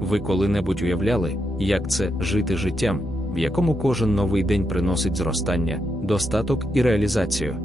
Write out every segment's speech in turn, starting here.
Ви коли-небудь уявляли, як це жити життям, в якому кожен новий день приносить зростання, достаток і реалізацію.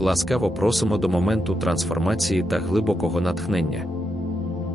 Ласкаво просимо до моменту трансформації та глибокого натхнення.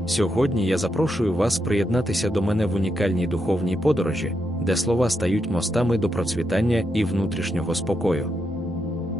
Сьогодні я запрошую вас приєднатися до мене в унікальній духовній подорожі, де слова стають мостами до процвітання і внутрішнього спокою.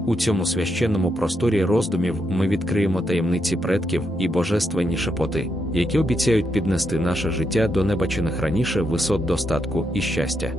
У цьому священному просторі роздумів ми відкриємо таємниці предків і божественні шепоти, які обіцяють піднести наше життя до небачених раніше висот достатку і щастя.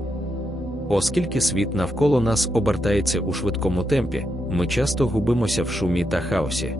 Оскільки світ навколо нас обертається у швидкому темпі, ми часто губимося в шумі та хаосі.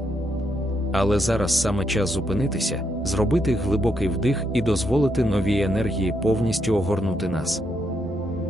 Але зараз саме час зупинитися, зробити глибокий вдих і дозволити новій енергії повністю огорнути нас.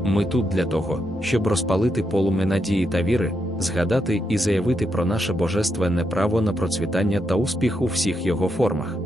Ми тут для того, щоб розпалити полуми надії та віри, згадати і заявити про наше божественне право на процвітання та успіх у всіх його формах.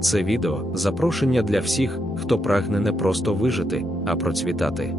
Це відео запрошення для всіх, хто прагне не просто вижити, а процвітати.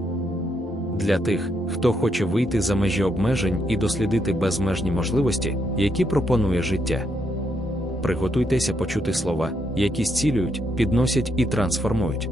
Для тих, хто хоче вийти за межі обмежень і дослідити безмежні можливості, які пропонує життя. Приготуйтеся почути слова, які зцілюють, підносять і трансформують.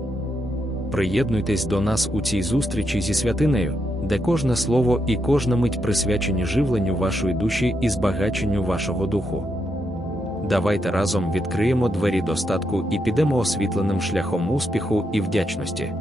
Приєднуйтесь до нас у цій зустрічі зі святинею, де кожне слово і кожна мить присвячені живленню вашої душі і збагаченню вашого духу. Давайте разом відкриємо двері достатку і підемо освітленим шляхом успіху і вдячності.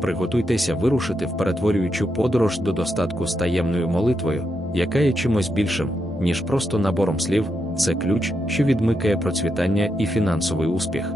Приготуйтеся вирушити в перетворюючу подорож до достатку з таємною молитвою, яка є чимось більшим, ніж просто набором слів, це ключ, що відмикає процвітання і фінансовий успіх.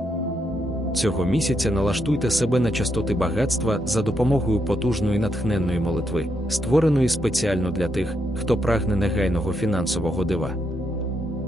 Цього місяця налаштуйте себе на частоти багатства за допомогою потужної натхненної молитви, створеної спеціально для тих, хто прагне негайного фінансового дива.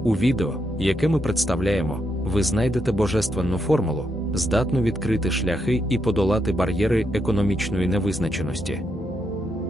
У відео, яке ми представляємо, ви знайдете божественну формулу, здатну відкрити шляхи і подолати бар'єри економічної невизначеності.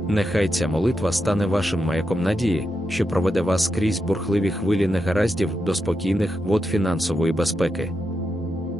Нехай ця молитва стане вашим маяком надії, що проведе вас крізь бурхливі хвилі негараздів до спокійних вод фінансової безпеки.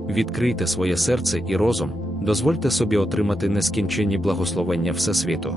Відкрийте своє серце і розум, дозвольте собі отримати нескінченні благословення Всесвіту.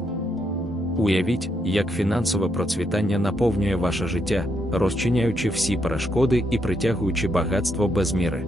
Уявіть, як фінансове процвітання наповнює ваше життя, розчиняючи всі перешкоди і притягуючи багатство без міри.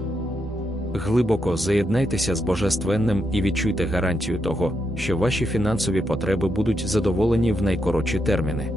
Глибоко заєднайтеся з Божественним і відчуйте гарантію того, що ваші фінансові потреби будуть задоволені в найкоротші терміни.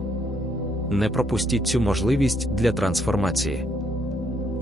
Не пропустіть цю можливість для трансформації.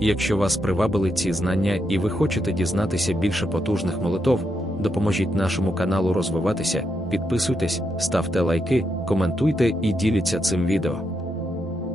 Якщо вас привабили ці знання і ви хочете дізнатися більше потужних молитов, допоможіть нашому каналу розвиватися, підписуйтесь, ставте лайки, коментуйте і діліться цим відео.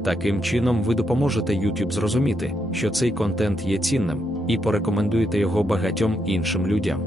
Таким чином, ви допоможете YouTube зрозуміти, що цей контент є цінним, і порекомендуєте його багатьом іншим людям.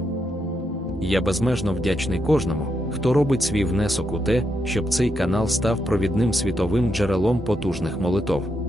Я безмежно вдячний кожному, хто робить свій внесок у те, щоб цей канал став провідним світовим джерелом потужних молитов.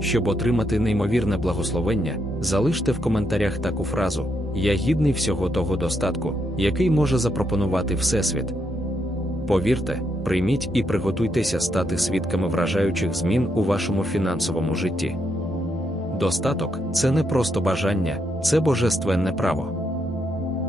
Щоб отримати неймовірне благословення, залиште в коментарях таку фразу: Я гідний всього того достатку, який може запропонувати Всесвіт. Повірте, прийміть і приготуйтеся стати свідками вражаючих змін у вашому фінансовому житті. Достаток це не просто бажання, це божественне право.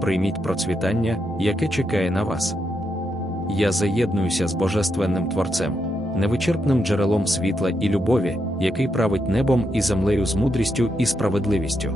Прийміть процвітання, яке чекає на вас. Я заєднуюся з Божественним Творцем, невичерпним джерелом світла і любові, який править небом і землею з мудрістю і справедливістю.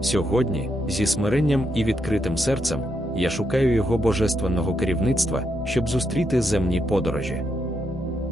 Сьогодні, зі смиренням і відкритим серцем, я шукаю його божественного керівництва, щоб зустріти земні подорожі.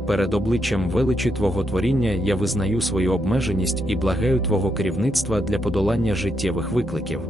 Перед обличчям величі Твого творіння я визнаю свою обмеженість і благаю Твого керівництва для подолання життєвих викликів.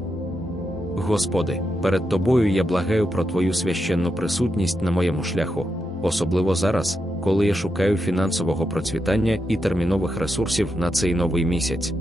Господи, перед Тобою я благаю про Твою священну присутність на моєму шляху, особливо зараз, коли я шукаю фінансового процвітання і термінових ресурсів на цей новий місяць.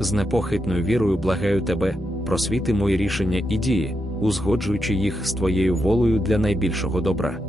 З непохитною вірою благаю Тебе, просвіти мої рішення і дії, узгоджуючи їх з Твоєю волею для найбільшого добра.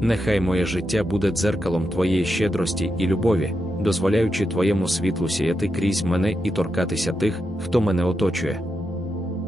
Нехай моє життя буде дзеркалом Твоєї щедрості і любові, дозволяючи Твоєму світлу сіяти крізь мене і торкатися тих, хто мене оточує.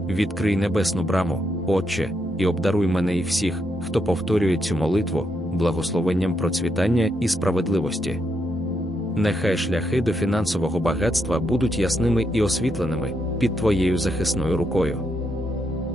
Відкрий небесну браму, Отче, і обдаруй мене і всіх, хто повторює цю молитву, благословенням процвітання і справедливості. Нехай шляхи до фінансового багатства будуть ясними і освітленими під Твоєю захисною рукою.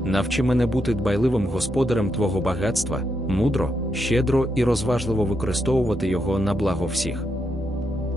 Навчи мене бути дбайливим господарем Твого багатства, мудро, щедро і розважливо використовувати його на благо всіх.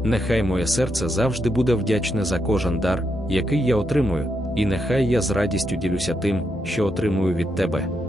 Нехай моє серце завжди буде вдячне за кожен дар, який я отримую, і нехай я з радістю ділюся тим, що отримую від тебе.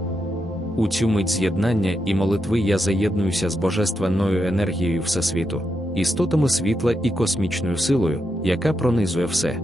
У цю мить з'єднання і молитви я заєднуюся з божественною енергією Всесвіту, істотами світла і космічною силою, яка пронизує все.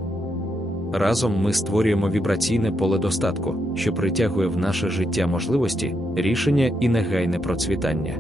Разом ми створюємо вібраційне поле достатку, що притягує в наше життя можливості, рішення і негайне процвітання.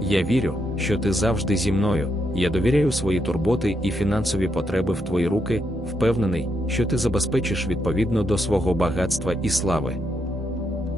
Я вірю, що ти завжди зі мною, я довіряю свої турботи і фінансові потреби в твої руки, впевнений, що ти забезпечиш відповідно до свого багатства і слави.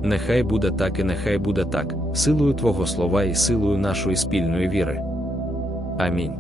Нехай буде так і нехай буде так, силою Твого слова і силою нашої спільної віри. Амінь.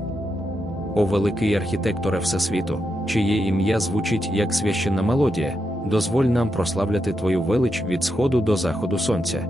О великий архітекторе Всесвіту, чиє ім'я звучить як священна мелодія, дозволь нам прославляти Твою велич від сходу до заходу сонця.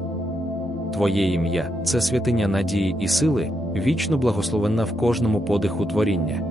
Твоє ім'я це святиня надії і сили, вічно благословенна в кожному подиху творіння.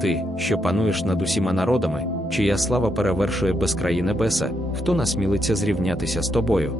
Ти, що пануєш над усіма народами, чия слава перевершує безкраї небеса, хто насмілиться зрівнятися з тобою.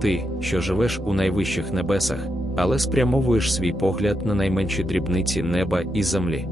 Ти, що живеш у найвищих небесах, але спрямовуєш свій погляд на найменші дрібниці неба і землі.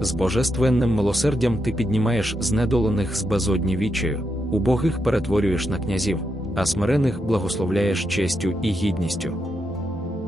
З божественним милосердям ти піднімаєш знедолених з безодні вічею, убогих перетворюєш на князів, а смирених благословляєш честю і гідністю.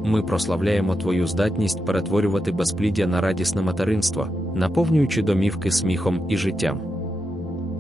Ми прославляємо Твою здатність перетворювати безпліддя на радісне материнство, наповнюючи домівки сміхом і життям.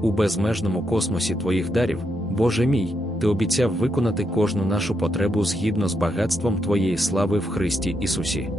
У безмежному космосі Твоїх дарів, Боже мій, Ти обіцяв виконати кожну нашу потребу згідно з багатством Твоєї слави в Христі Ісусі.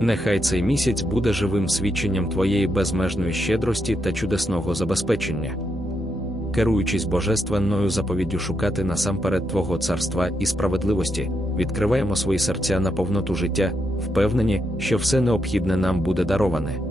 Нехай цей місяць буде живим свідченням Твоєї безмежної щедрості та чудесного забезпечення. Керуючись божественною заповіддю шукати насамперед Твого царства і справедливості, відкриваємо свої серця на повноту життя, впевнені, що все необхідне нам буде дароване.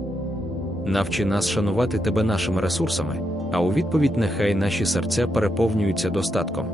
Навчи нас шанувати Тебе нашими ресурсами, а у відповідь нехай наші серця переповнюються достатком.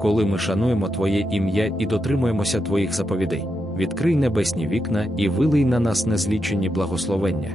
Коли ми шануємо Твоє ім'я і дотримуємося Твоїх заповідей, відкрий небесні вікна і вилий на нас незлічені благословення.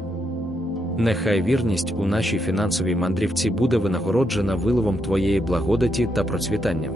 Нехай вірність у нашій фінансовій мандрівці буде винагороджена виливом Твоєї благодаті та процвітанням.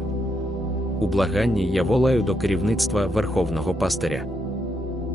У благанні я волаю до керівництва Верховного пастиря.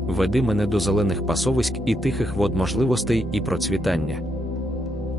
Веди мене до зелених пасовиськ і тихих вод можливостей і процвітання.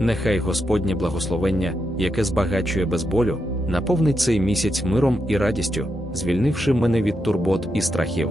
Нехай Господнє благословення, яке збагачує без болю, наповнить цей місяць миром і радістю, звільнивши мене від турбот і страхів.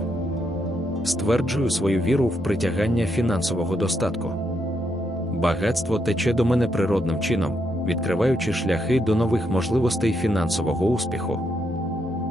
Стверджую свою віру в притягання фінансового достатку. Багатство тече до мене природним чином, відкриваючи шляхи до нових можливостей фінансового успіху.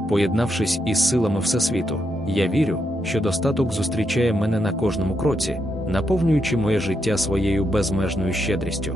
Поєднавшись із силами Всесвіту, я вірю, що достаток зустрічає мене на кожному кроці, наповнюючи моє життя своєю безмежною щедрістю.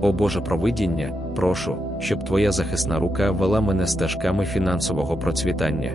О Боже провидіння, прошу, щоб Твоя захисна рука вела мене стежками фінансового процвітання.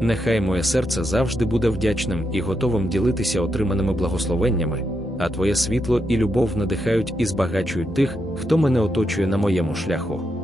Нехай моє серце завжди буде вдячним і готовим ділитися отриманими благословеннями, а Твоє світло і любов надихають і збагачують тих, хто мене оточує на моєму шляху.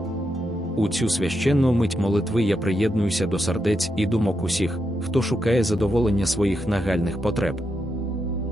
У цю священну мить молитви я приєднуюся до сердець і думок усіх, хто шукає задоволення своїх нагальних потреб.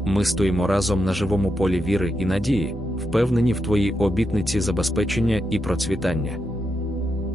Ми стоїмо разом на живому полі віри і надії, впевнені в Твоїй обітниці забезпечення і процвітання.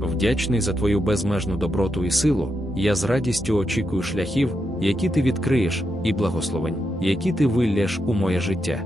Вдячний за Твою безмежну доброту і силу, я з радістю очікую шляхів, які ти відкриєш, і благословень, які ти вилляєш у моє життя.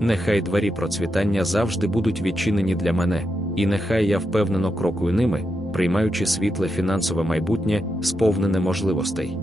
Нехай двері процвітання завжди будуть відчинені для мене, і нехай я впевнено крокую ними, приймаючи світле фінансове майбутнє, сповнене можливостей.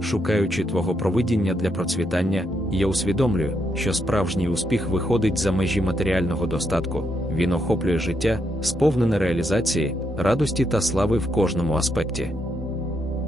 Шукаючи твого провидіння для процвітання, я усвідомлюю, що справжній успіх виходить за межі матеріального достатку, він охоплює життя, сповнене реалізації, радості та слави в кожному аспекті.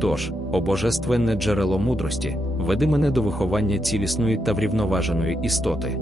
Тож, о божественне джерело мудрості, веди мене до виховання цілісної та врівноваженої істоти.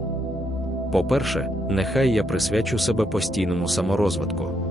По-перше, нехай я присвячу себе постійному саморозвитку.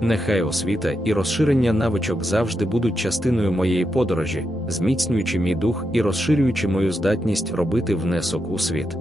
Нехай освіта і розширення навичок завжди будуть частиною моєї подорожі, зміцнюючи мій дух і розширюючи мою здатність робити внесок у світ.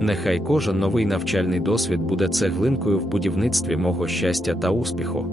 Нехай кожен новий навчальний досвід буде цеглинкою в будівництві мого щастя та успіху.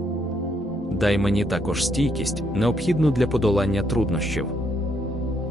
Дай мені також стійкість, необхідну для подолання труднощів.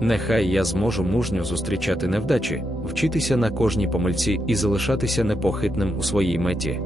Нехай я зможу мужньо зустрічати невдачі, вчитися на кожній помильці і залишатися непохитним у своїй меті.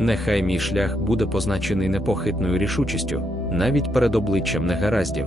Нехай мій шлях буде позначений непохитною рішучістю, навіть перед обличчям негараздів.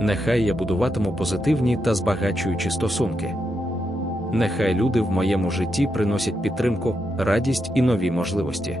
Нехай я будуватиму позитивні та збагачуючі стосунки. Нехай люди в моєму житті приносять підтримку, радість і нові можливості.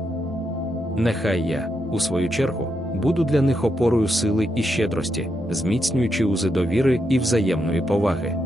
Нехай я, у свою чергу, буду для них опорою сили і щедрості, зміцнюючи узи довіри і взаємної поваги.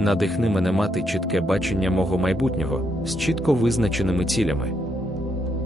Надихни мене мати чітке бачення мого майбутнього з чітко визначеними цілями.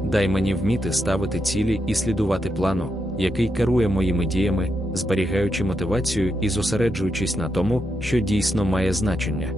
Дай мені вміти ставити цілі і слідувати плану, який керує моїми діями, зберігаючи мотивацію і зосереджуючись на тому, що дійсно має значення.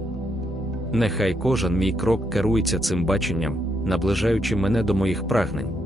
Нехай кожен мій крок керується цим баченням, наближаючи мене до моїх прагнень.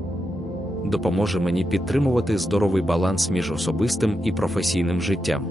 Допоможе мені підтримувати здоровий баланс між особистим і професійним життям.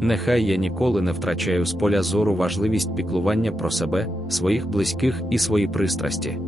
Нехай я ніколи не втрачаю з поля зору важливість піклування про себе, своїх близьких і свої пристрасті.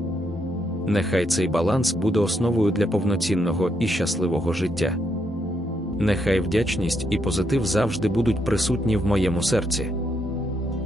Нехай цей баланс буде основою для повноцінного і щасливого життя. Нехай вдячність і позитив завжди будуть присутні в моєму серці.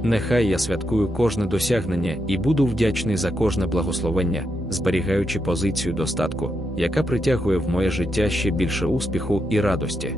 Нехай я святкую кожне досягнення і буду вдячний за кожне благословення, зберігаючи позицію достатку, яка притягує в моє життя ще більше успіху і радості.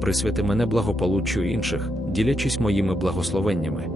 Присвяти мене благополуччю інших, ділячись моїми благословеннями.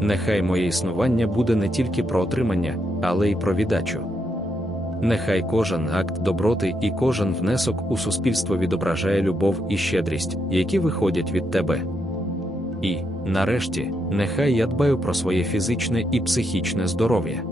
Нехай моє існування буде не тільки про отримання, але й про віддачу. Нехай кожен акт доброти і кожен внесок у суспільство відображає любов і щедрість, які виходять від тебе. І, нарешті, нехай я дбаю про своє фізичне і психічне здоров'я.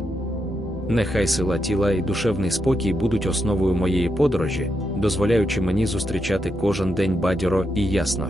Нехай сила тіла і душевний спокій будуть основою моєї подорожі, дозволяючи мені зустрічати кожен день бадьоро і ясно.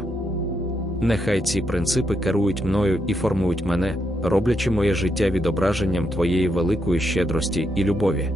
Нехай ці принципи керують мною і формують мене, роблячи моє життя відображенням твоєї великої щедрості і любові.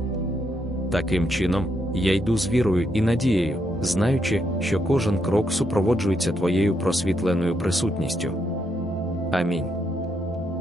Таким чином, я йду з вірою і надією, знаючи, що кожен крок супроводжується твоєю просвітленою присутністю. Амінь.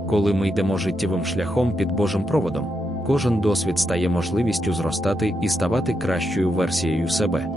Коли ми йдемо життєвим шляхом під Божим проводом, кожен досвід стає можливістю зростати і ставати кращою версією себе.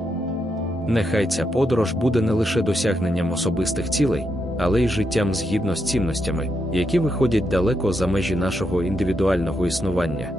Нехай ця подорож буде не лише досягненням особистих цілей, але й життям згідно з цінностями, які виходять далеко за межі нашого індивідуального існування.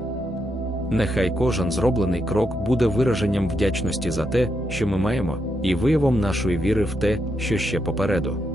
Нехай кожен зроблений крок буде вираженням вдячності за те, що ми маємо, і виявом нашої віри в те, що ще попереду.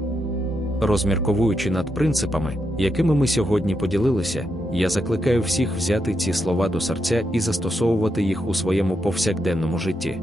Розмірковуючи над принципами, якими ми сьогодні поділилися, я закликаю всіх взяти ці слова до серця і застосовувати їх у своєму повсякденному житті.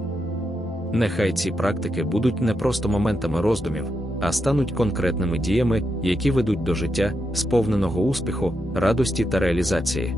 Нехай ці практики будуть не просто моментами роздумів, а стануть конкретними діями, які ведуть до життя, сповненого успіху, радості та реалізації.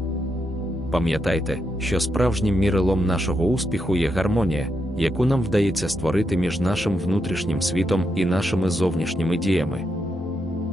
Пам'ятайте, що справжнім мірилом нашого успіху є гармонія, яку нам вдається створити між нашим внутрішнім світом і нашими зовнішніми діями.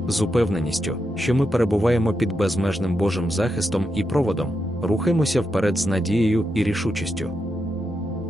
З упевненістю, що ми перебуваємо під безмежним Божим захистом і проводом, рухаємося вперед з надією і рішучістю.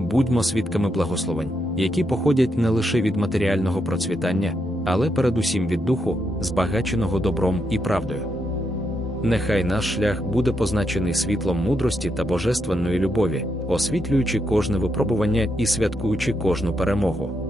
Будьмо свідками благословень, які походять не лише від матеріального процвітання, але передусім від духу, збагаченого добром і правдою. Нехай наш шлях буде позначений світлом мудрості та божественної любові, освітлюючи кожне випробування і святкуючи кожну перемогу.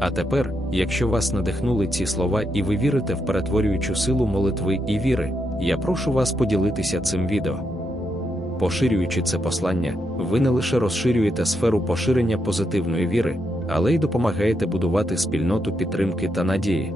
А тепер, якщо вас надихнули ці слова і ви вірите в перетворюючу силу молитви і віри, я прошу вас поділитися цим відео. Поширюючи це послання, ви не лише розширюєте сферу поширення позитивної віри, але й допомагаєте будувати спільноту підтримки та надії.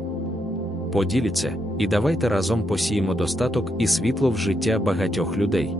Поділіться, і давайте разом посіємо достаток і світло в життя багатьох людей.